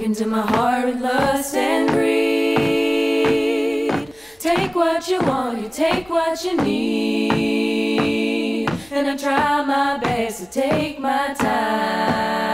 Dig into my heart with lust and greed. Take what you want, you take what you need. And I try my best to take my time.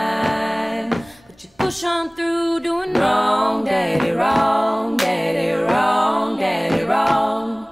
But you push on through doing wrong, daddy, wrong, daddy, wrong, daddy, wrong.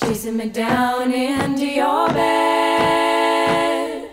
Chasing me down into your bed.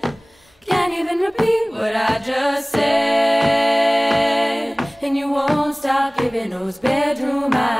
Can't even repeat what I just said. And you won't stop giving those bedroom eyes.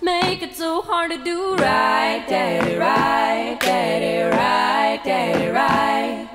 Make it so hard to do right, daddy, right, daddy, right, daddy, right.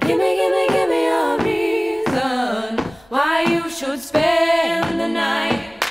Give me, give me, give me a reason why you should spend the night.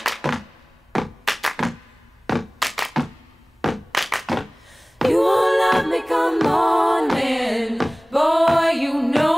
You won't love me come morning, boy. You know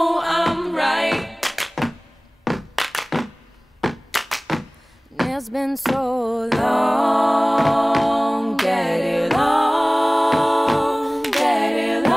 It's been so long, daddy, long, daddy, long.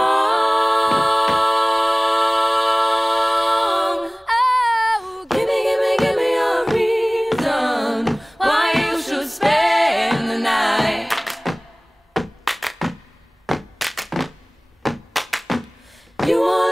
Oh, give me, give me, give me a reason why you should spend the night. You won't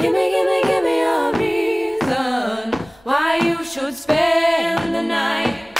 Gimme, gimme, gimme a reason why you should spend the night.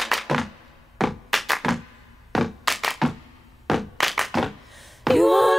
You